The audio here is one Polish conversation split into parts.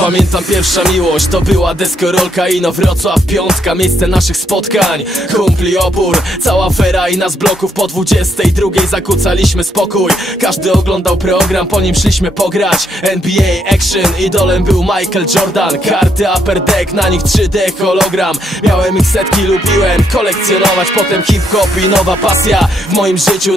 Pamiętam pierwsza miłość, to była deskorolka i no Wrocław piątka, miejsce naszych spotkań. Kumpli opór, cała fera i nas bloków po 22 zakucaliśmy spokój. Każdy oglądał program, po nim szliśmy pograć. NBA, action, idolem był Michael Jordan. Karty upper deck, na nich 3D hologram. Miałem ich setki, lubiłem kolekcjonować. Potem hip-hop i nowa pasja. W moim życiu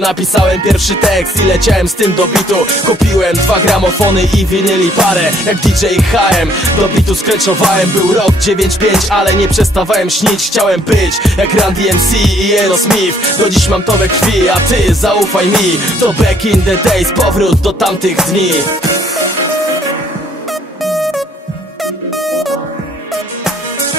napisałem pierwszy tekst i leciałem z tym do bitu. Kupiłem dwa gramofony i winyli parę, jak DJ HM Do bitu skręczowałem, był rok 9-5 Ale nie przestawałem śnić, chciałem być Jak Randy MC i Aerosmith Do dziś mam to we krwi, a ty zaufaj mi. To back in the days, powrót do tamtych dni.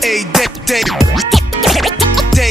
Day, day.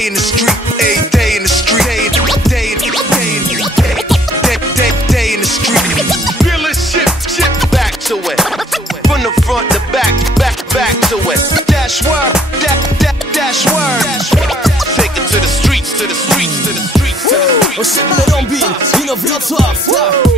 In the street, a day in the street, it. Dash word, dash, dash, dash word. Take it to the streets, to the streets, to the streets, to the streets. Osiedle Rąbin, Wino Wrocław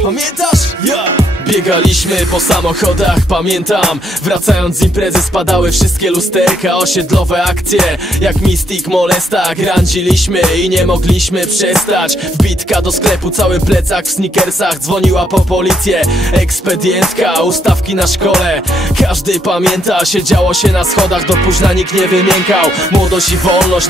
Pamiętasz? Ja Biegaliśmy po samochodach, pamiętam. Wracając z imprezy spadały wszystkie lusterka Osiedlowe akcje, jak Mystic Molesta Grandziliśmy i nie mogliśmy przestać. Wbitka do sklepu, cały plecak w sneakersach Dzwoniła po policję, ekspedientka Ustawki na szkole, każdy pamięta Siedziało się na schodach, do późna nikt nie wymiękał. Młodość i wolność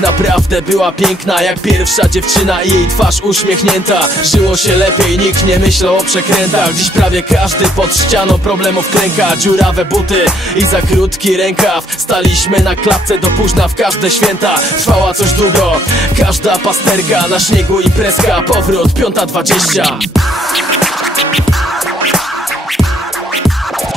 naprawdę była piękna Jak pierwsza dziewczyna i jej twarz uśmiechnięta. Żyło się lepiej, nikt nie myślał o przekrętach. Dziś prawie każdy pod ścianą problemów klęka Dziurawe buty i za krótki rękaw. Staliśmy na klatce do późna w każde święta. Trwała coś długo, każda pasterka Na śniegu imprezka, powrót piąta dwadzieścia.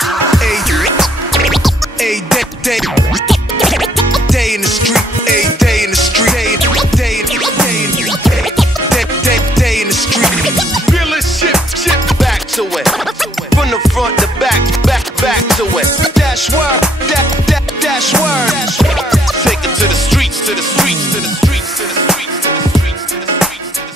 A day, day, day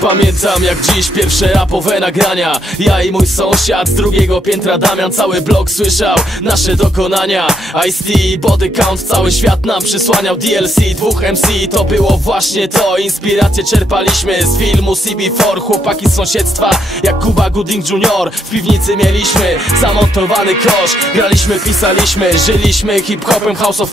Pamiętam jak dziś pierwsze rapowe nagrania. Ja i mój sąsiad z drugiego piętra Damian Cały blok słyszał nasze dokonania. Ice-T, Body Count, cały świat nam przysłaniał DLC, dwóch MC To było właśnie to, inspirację czerpaliśmy Z filmu CB4, chłopaki z sąsiedztwa Jak Kuba Gooding Jr. W piwnicy mieliśmy zamontowany kosz. Graliśmy, pisaliśmy, żyliśmy hip-hopem House of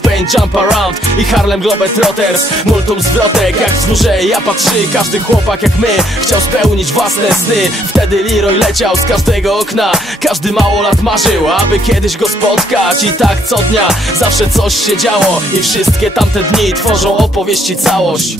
Pain, Jump Around i Harlem Globetrotters. Multum zwrotek jak wzgórze ja patrzy Każdy chłopak jak my chciał spełnić własne sny. Wtedy Leroy leciał z każdego okna. Każdy mało lat marzył, aby kiedyś go spotkać. I tak co dnia zawsze coś się działo. I wszystkie tamte dni tworzą opowieści całość